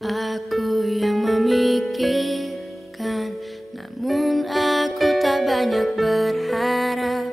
Aku yang memikirkan, namun aku tak banyak berharap.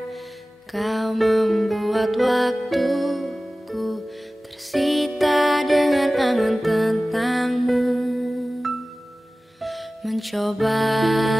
Kau membuat waktuku tersita dengan angan tentangmu. Mencoba.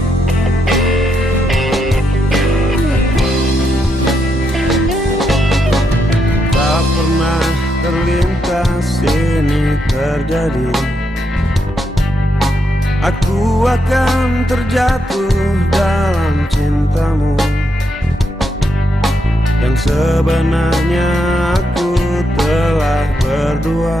Yang sebenarnya aku telah berdua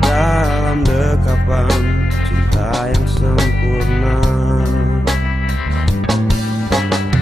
Dalam dekapan cinta yang sempurna.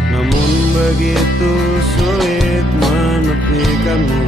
Namun begitu sulit menepikanmu.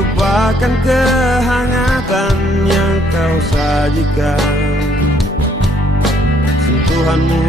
Lupakan kehangatan yang kau sajikan. Sentuhanmu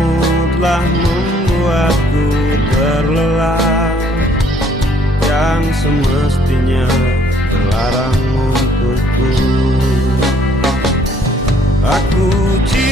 telah membuatku terlelap Yang semestinya terlarang untukku. Aku cinta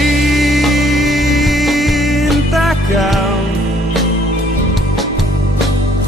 kau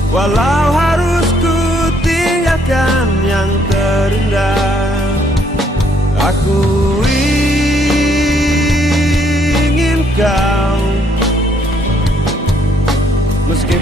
Walau harus ku tinggalkan yang terindah. Aku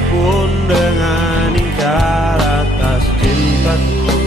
Meskipun dengan ingkar atas cintaku.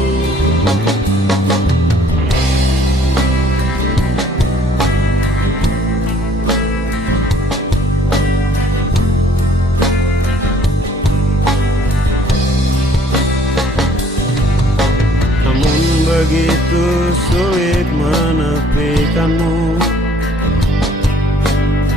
Namun begitu sulit menepikanmu.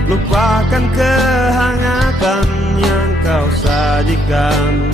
Lupakan kehangatan yang kau sajikan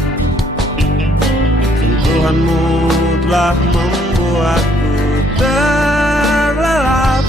Sentuhanmu telah membuatku terlelap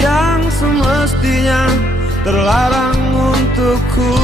Yang semestinya terlarang untukku.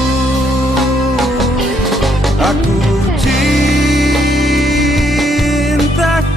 Aku cinta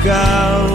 kau.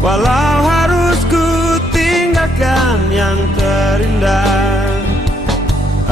Walau harus ku tinggalkan yang terindah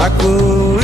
Aku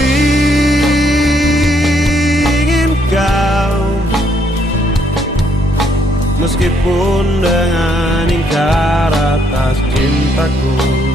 ingin kau. Meskipun dengan ingkar atas cintaku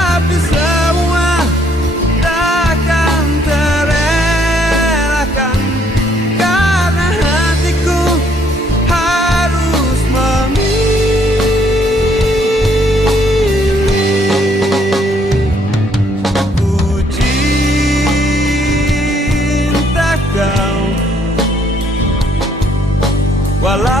Walau harus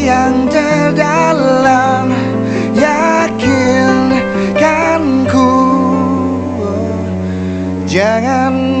yang terdalam Yakinkan ku. Jangan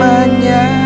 selamanya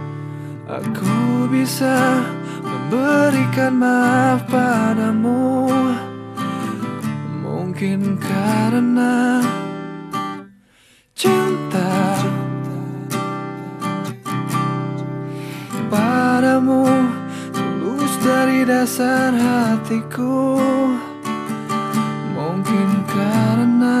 hatiku karena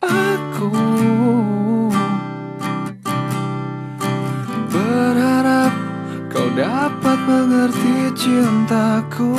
aku berharap kau dapat mengerti cintaku.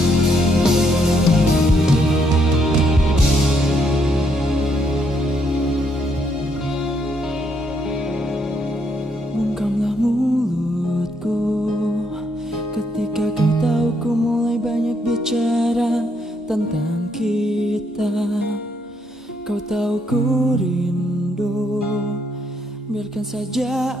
Saja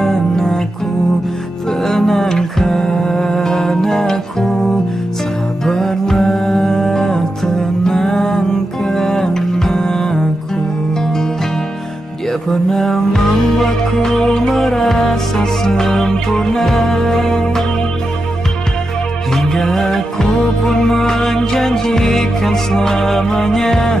menjanjikan selamanya.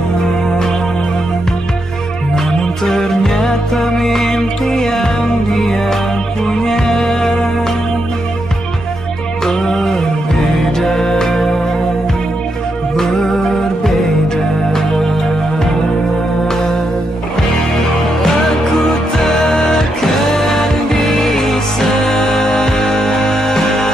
Namun ternyata mimpi yang dia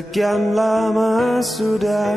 Sekian lama sudah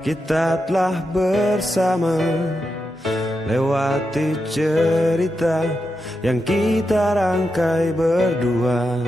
kita telah bersama Lewati cerita yang kita rangkai berdua.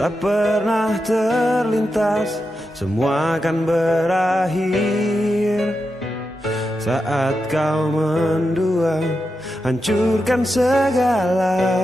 Tak pernah terlintas semua akan berakhir. Saat kau mendua Hancurkan segala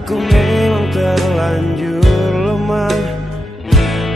Aku memang terlanjur lemah.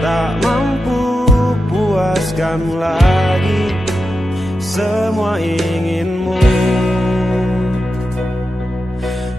Tak mampu puaskan lagi Semua inginmu.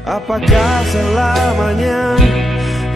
Apakah selamanya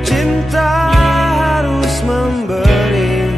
Cinta harus memberi?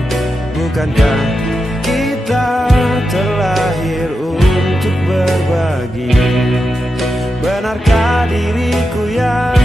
Bukankah kita terlahir untuk berbagi? Benarkah diriku yang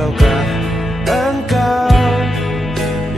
ataukah engkau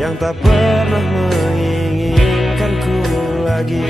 yang tak pernah menginginkanku lagi?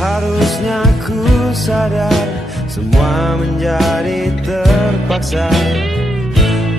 Harusnya ku sadar semua menjadi terpaksa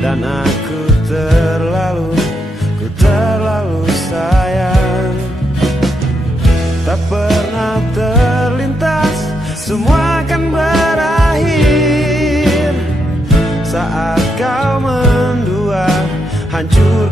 dan aku terlalu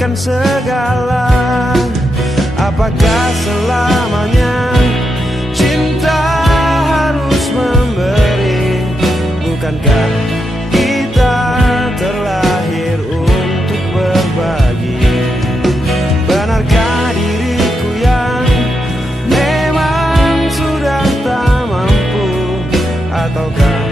melupakan segala. Apakah selamanya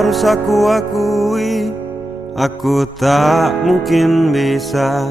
Harus aku akui Aku tak mungkin bisa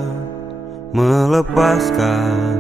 melepaskan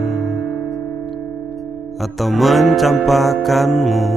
Atau mencampakkanmu.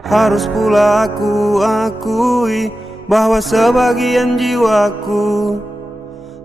Harus pula aku akui Bahwa sebagian jiwaku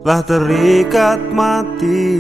Telah terikat mati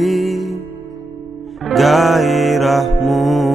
Gairahmu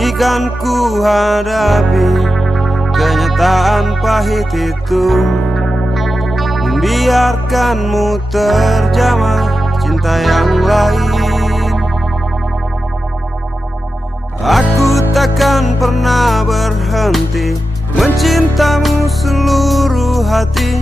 Meskikan ku hadapi kenyataan pahit itu. Membiarkanmu terjamah cinta yang lain. Aku takkan pernah berhenti Mencintamu seluruh hati.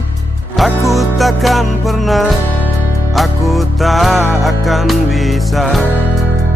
Aku takkan pernah Aku tak akan bisa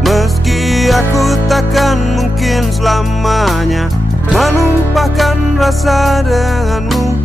Meski aku takkan mungkin selamanya Menumpahkan rasa denganmu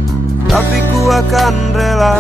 Tapi ku akan rela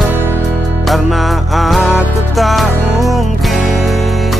Karena aku tak mungkin.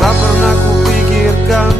Tak pernah ku pikirkan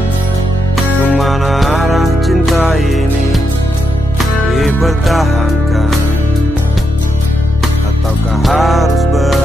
Ke mana arah cinta ini Dipertahankan. Ataukah harus berakhir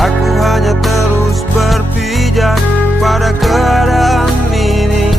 Aku hanya terus berpijak pada keadaan ini.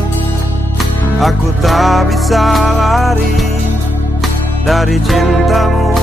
Aku tak bisa lari dari cintamu.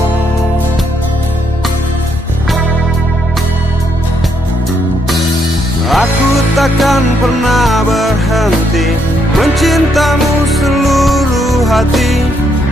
Aku takkan pernah berhenti Mencintamu seluruh hati.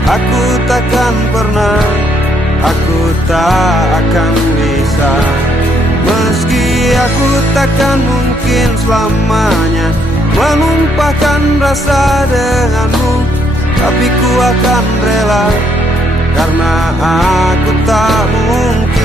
Aku takkan pernah Aku tak akan bisa Meski aku takkan mungkin selamanya Menumpahkan rasa denganmu Tapi ku akan rela Karena aku tak mungkin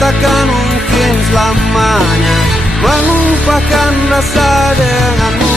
takkan mungkin selamanya Menumpahkan rasa denganmu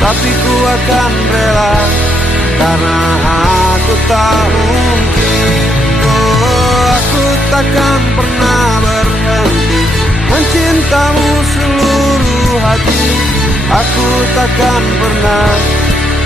Tapi ku akan rela Karena aku tak mungkin. Oh, aku takkan pernah berhenti Mencintamu seluruh hati. Aku takkan pernah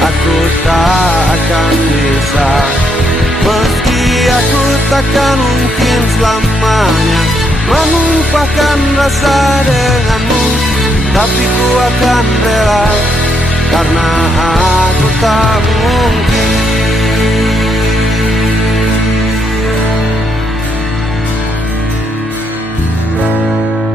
Aku tak akan bisa Meski aku takkan mungkin selamanya Menumpahkan rasa denganmu. Tapi ku akan rela Karena aku tak mungkin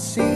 see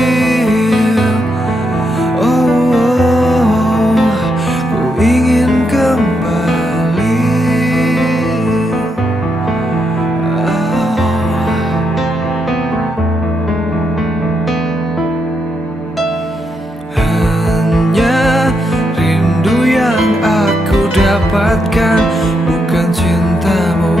dapatkan bukan cintamu.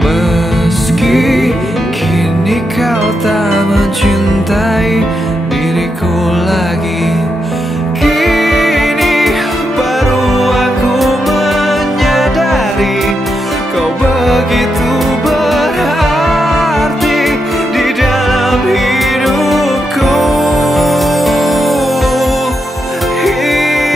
Meski kini kau tak mencintai diriku lagi.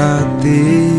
dejate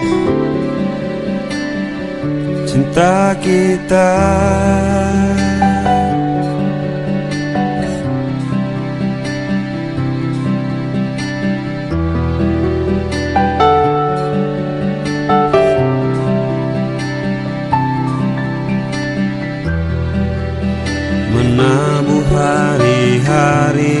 Menabuh hari-hari.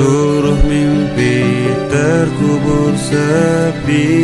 Luruh mimpi terkubur sepi.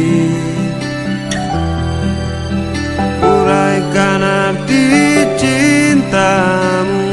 Uraikan arti cintamu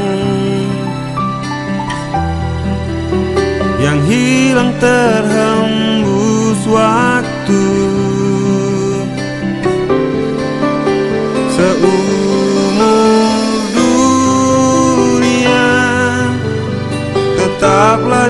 Yang hilang terhembus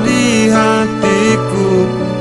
di hatiku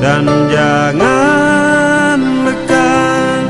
Dan jangan lekang.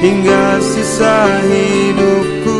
Hingga sisa hidupku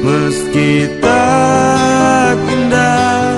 Meski tak indah.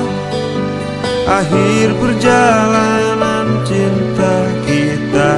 Akhir perjalanan cinta kita.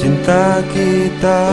Cinta kita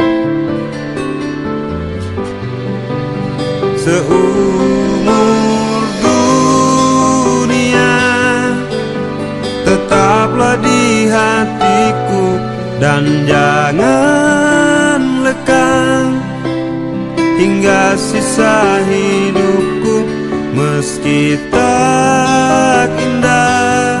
Sisa hidupku Meski tak indah.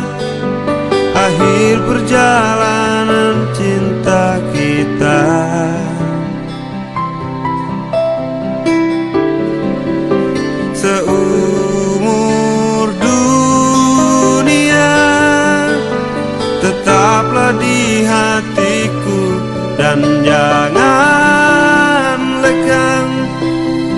Akhir perjalanan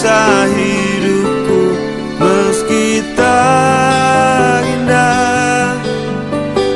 Sisa hidupku Meski tak indah.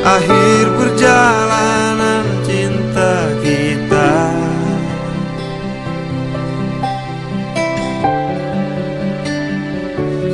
Akhir perjalanan cinta kita.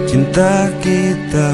Cinta kita.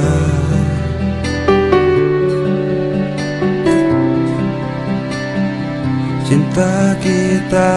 Cinta kita